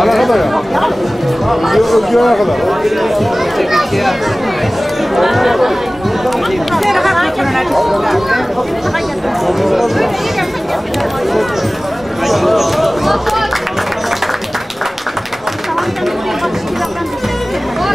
Ana kadar ya. Öpüyorlar kadar.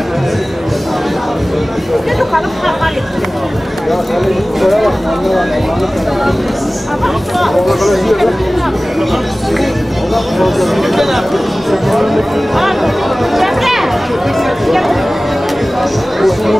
Thank you.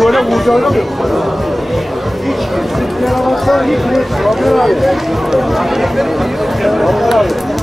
Böyle vuracağını mı? Hiç hiç yaramazsan hiç hiç. Bakın abi. Bakın abi.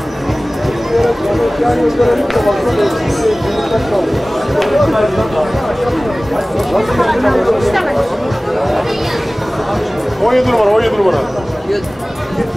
17 numara, 17 numara.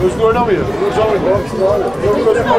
Özgür oynamıyor. Özgür oynamıyor. Yok Özgür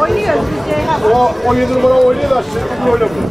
oynuyor. Biz de. O 17 numara oynuyor da Özgür oynamıyor.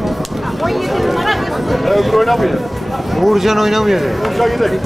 17 numara. Özgür oynamıyor. Uğurcan oynamıyor. Uçağa gidelim.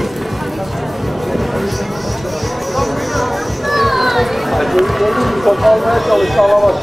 Top almaya çalıştı, alamaz.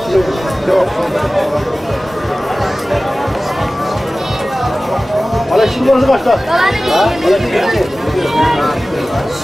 Alex şimdi orası kaçta?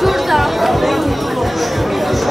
Şurada.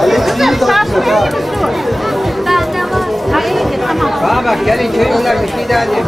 Alex'i Sarsmaya gibi dur. Bende var. Hayır tamam. Bana bak gelin yollar bir şey daha diyeyim.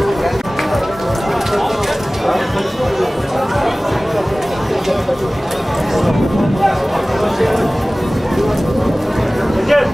Gel.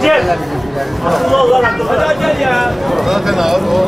Gel. Allah Allah. Hadi gel ya. Zaten abi o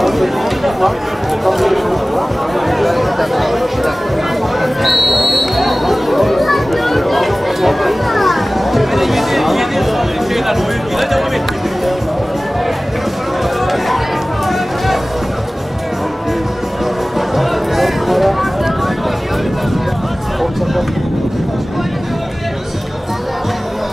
Hadi.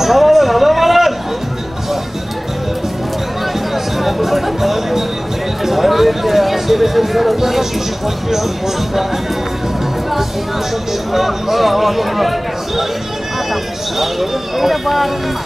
Adam alın, adam alın. Öyle bağırılmaz.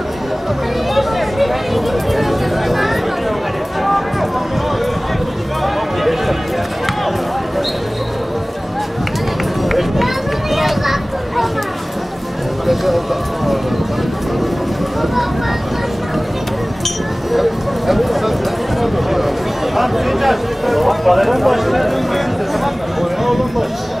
Bak, bana başlayalım. Tamam mı? Oyuna olun başlayalım.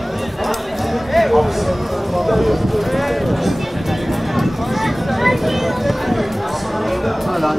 lan.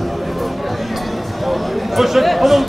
Koşun, olun.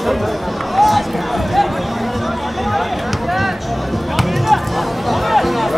Thank you.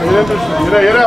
Yere dursun. Yere yere.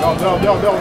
Devam devam devam devam.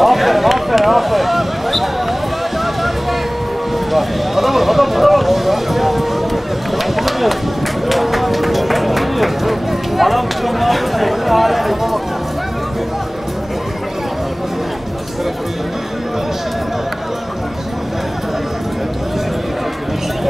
Aferin aferin aferin. Adam adam adam. Adam bu çoğunluğa bu hala tamam.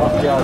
Bak ya,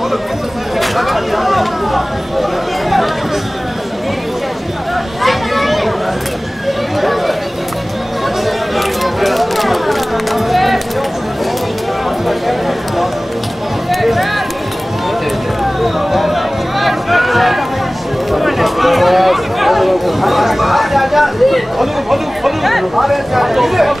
버둥 버둥 버둥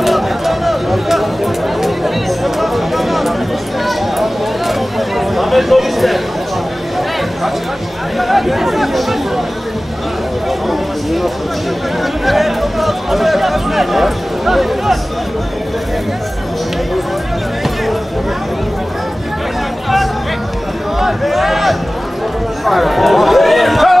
Fire.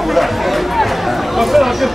Ha burada. Baksana acı.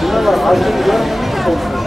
Şuna bak acı diyor.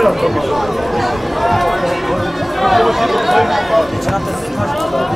Geçen hafta sizin karşınızda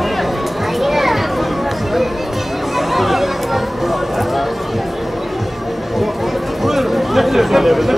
Buyurun, ne diyor söyleyebilir?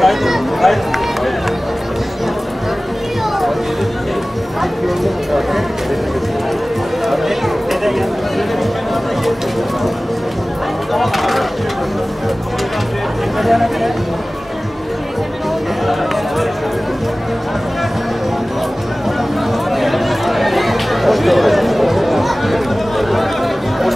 Kaydı, kaydı.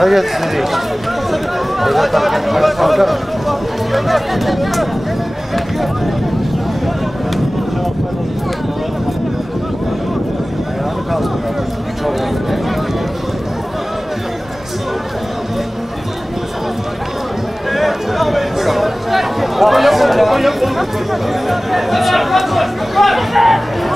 알겠습니다. Alın.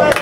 Evet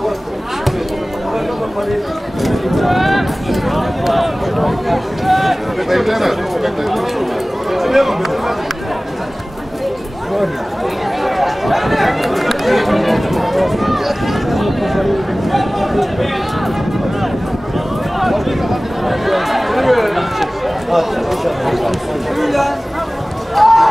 Bekleme.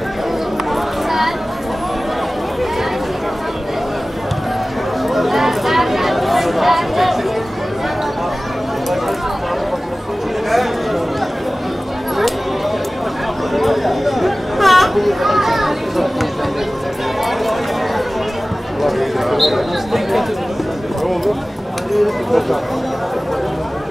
Bekleme. Ne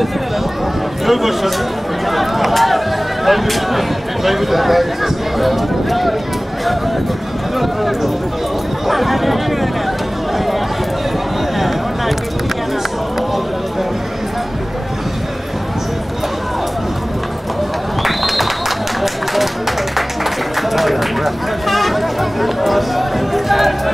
Güzel başladı. Ben gidiyorum.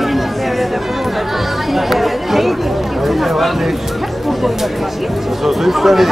Birinci devrede bu olacak. İkinci devrede neydi? Hep burada. Sözü üç tane.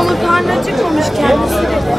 Onu karnı acıkmamış kendisi dedi.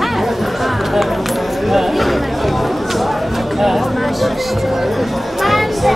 Ha. Artık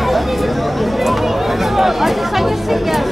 sen girsin gel.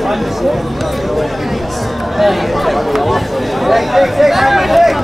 Tek tek tek tek.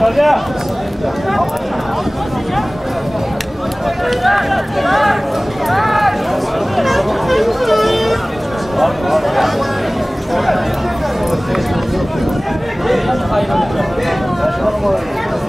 Hadi hadi.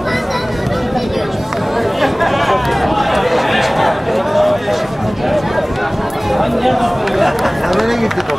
Thank you. Nereye gitti top?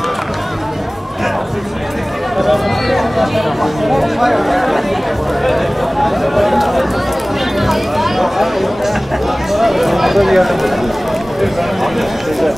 Burada bir yardım. Güzel.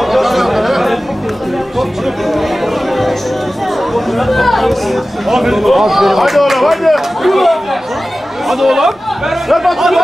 Aferin oğlum, hadi. Hadi oğlum. Ver bak, hadi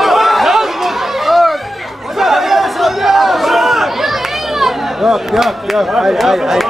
Yok yok yok. Hayır hayır hayır.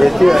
Betiyor.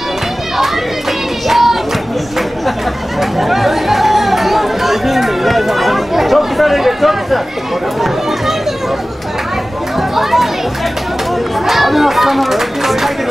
Çok güzel Ege, çok güzel.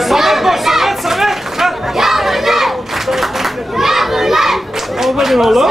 Samet boş, Samet, Samet. Aferin oğlum.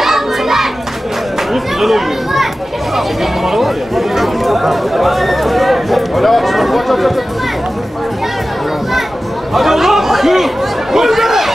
Yunus güzel oynuyor. Numara var ya. Hadi bak, bak, bak, bak. Hadi oğlum. Yürü. Yürü.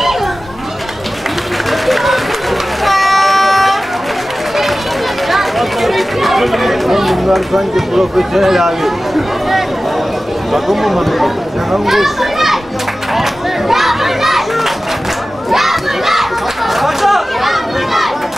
Bunlar sanki profesyonel abi. Bakın bunlar. Hemen koş.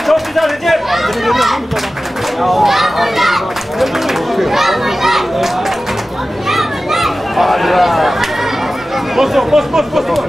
Çok güzel Recep. Bas, bas, bas, bas, bas.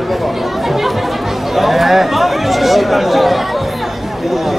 Haydi!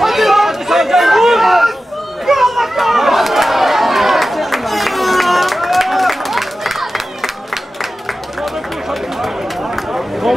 Hadi Sercan vur. Yine atar. Bağırma, ne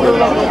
bağırma.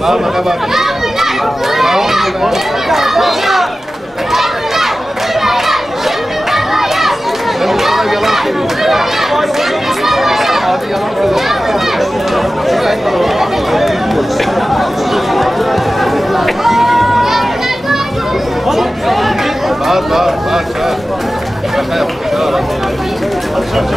Sen bu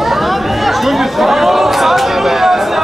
kadar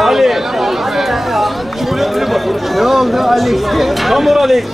Ali. Ne oldu Alex? Kamur Ali.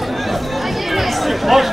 Hoş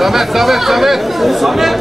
Samet, Samet, Samet. Samet.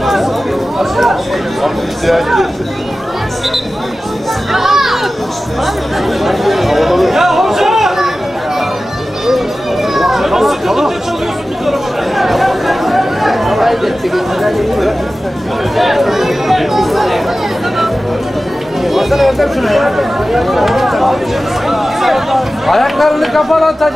Ya hoş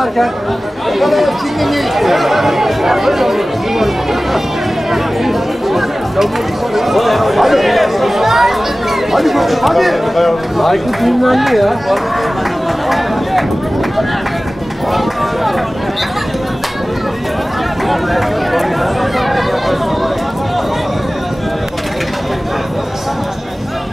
marca.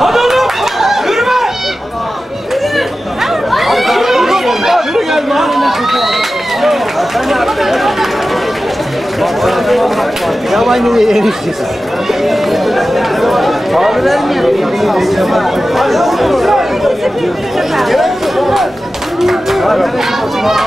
Hadi oğlum! Yürüme! Yabancı da yenişeceğiz.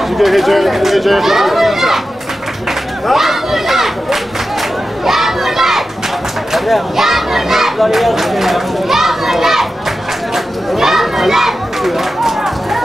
Şimdi gece, gece yapalım.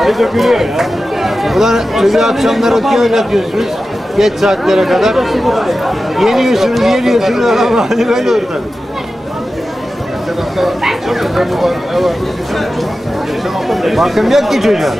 Ali dökülüyor ya. Ulan çocuğu akşamlar okey oynatıyorsunuz. Geç saatlere kadar. Yeniyorsunuz, yeniyorsunuz ama hani böyle olur tabii. Bakım yok ki çocuğa.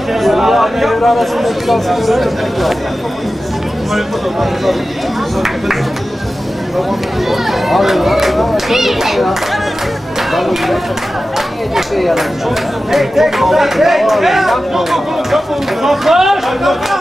Uzaklaş!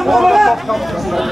Böyle vur hep saptırıyor.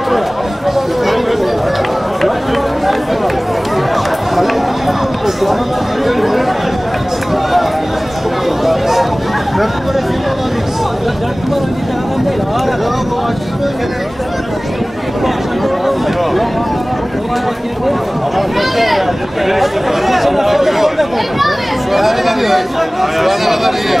Şu ana kadar iyi.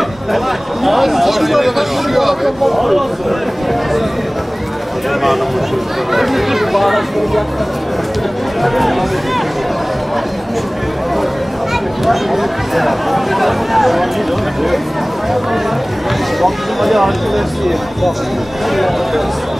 Ortada da düşüyor abi.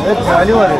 Hep hali var ya.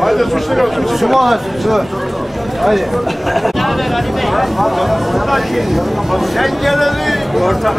Haydi suçlu gel, suçlu. Su mu alasın su? Hadi. Sen geleli. Ortak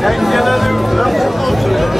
Sen geleli. Ben burada oturuyorum.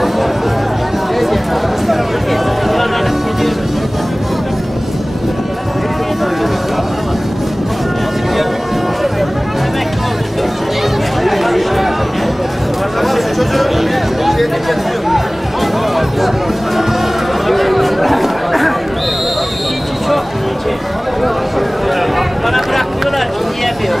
Bana bırakmıyorlar ki yiyemiyorum.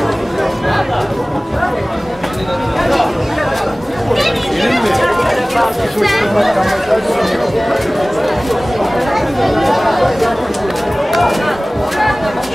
Benim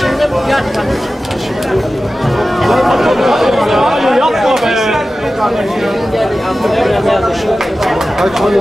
şimdi gel. Hayır yapma be. Kaç ay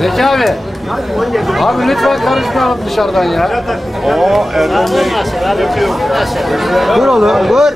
Zeki abi. Abi lütfen karışmayalım dışarıdan ya. Oo Erdoğan Bey. Dur oğlum dur.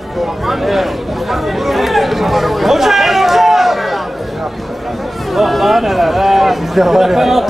Daha neler ha. Bizde var ya.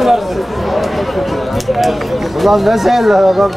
Ulan nasıl eller adam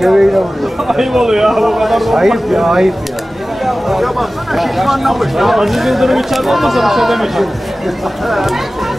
göbeğine vuruyor. Ayıp oluyor ya bu kadar. da- Ayıp ya ayıp ya. Ya Aziz Yıldırım içeride olmasa bir şey demeyeceğim.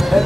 Kim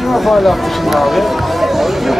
kime faal yaptı şimdi abi?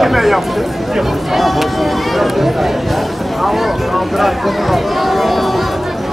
Kime yaptı?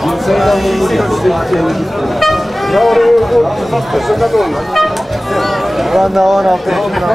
Cinseyden vurdu. Ya oraya o ufak köşede de olur. Ulan da 16 yaşında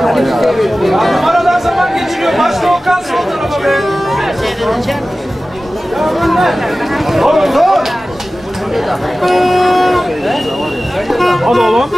Hadi oğlum.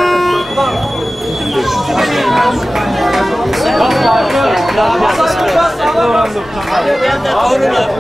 Ben de doğrular.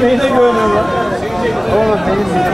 Neyine güveniyorlar? Oğlum benim bir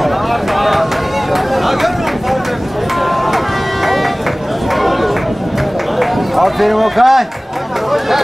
Aferin Okan.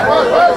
Dur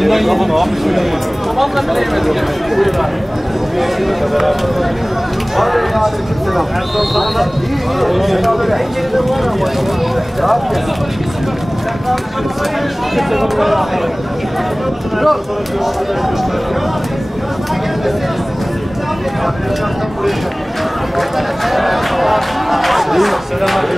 Ondan yapın abi.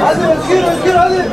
Hadi Özgür Özgür hadi.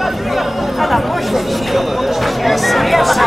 Adam boş ver bir şey yok. Konuşmuyor. Sıraya bak.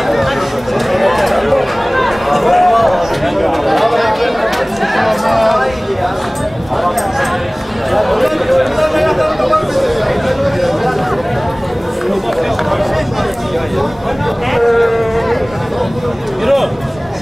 Biro.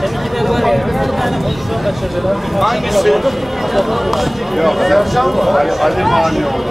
Seninki de var ya. Hangisi? Yok Sercan mı? Ali, Ali Mani oldu.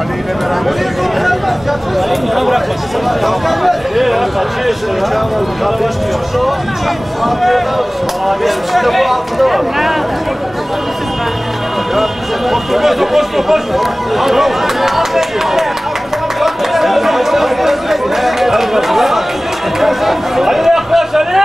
Ali ile beraber. Ona bırakma. Ee, kaçıyor işte. Koş koş koş. Ali yaklaş Ali.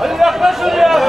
Ali yaklaş oraya.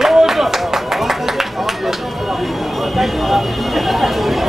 Bravo hocam.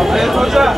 Aferin hoca.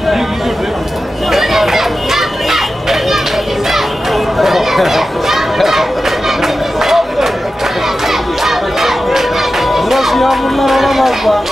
Burası yağmurlar olamaz mı?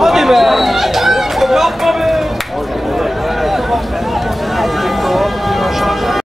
Hadi be! Yapma be!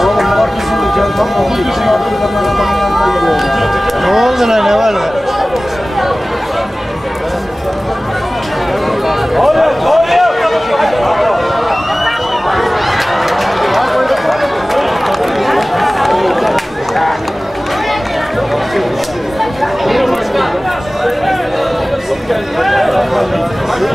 Oğlum arkasını gel tam oldu. İçin adamın yanına geliyor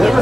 Bir,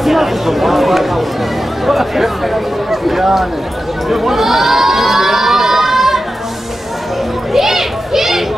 iki, üç,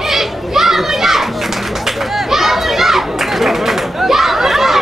yağmurlar! Yağmurlar! Yağmurlar!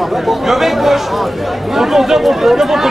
Göbek boş. Orta orta orta orta orta.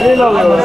Neyle alıyorlar?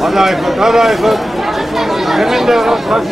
Hadi Aykut, hadi Aykut. Emin de kaç.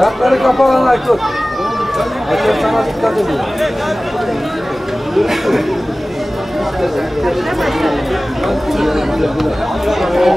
Ayakları kapalan Aykut. Aykut sana dikkat edin.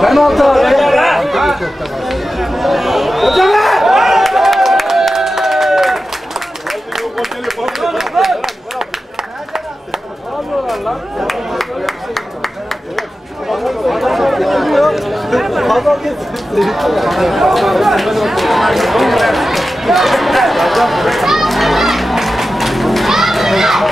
Penaltı abi. Kalecini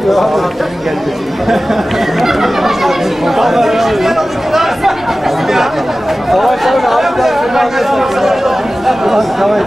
adam biliyor abi. Savaş de şunu anlatıyorsun. Ulan Savaş.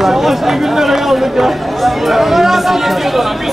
Savaş ne günlere kaldık ya. Savaşa yetiyordu abi.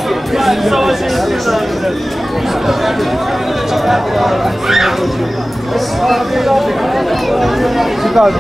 Çık abi.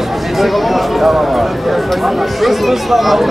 Tamam abi. Hız hız lan abi.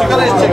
Sigara içecek.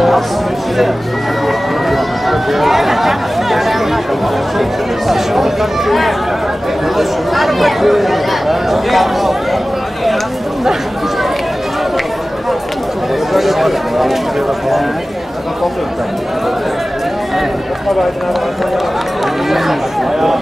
Ayağım.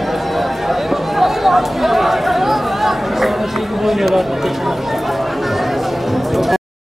Şey gibi oynuyorlar.